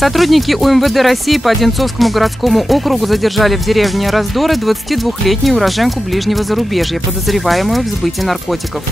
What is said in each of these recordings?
Сотрудники УМВД России по Одинцовскому городскому округу задержали в деревне Раздоры 22-летнюю уроженку ближнего зарубежья, подозреваемую в сбытии наркотиков.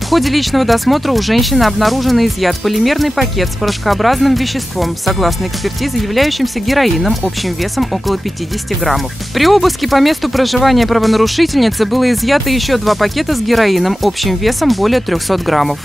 В ходе личного досмотра у женщины обнаружен и изъят полимерный пакет с порошкообразным веществом, согласно экспертизе, являющимся героином общим весом около 50 граммов. При обыске по месту проживания правонарушительницы было изъято еще два пакета с героином общим весом более 300 граммов.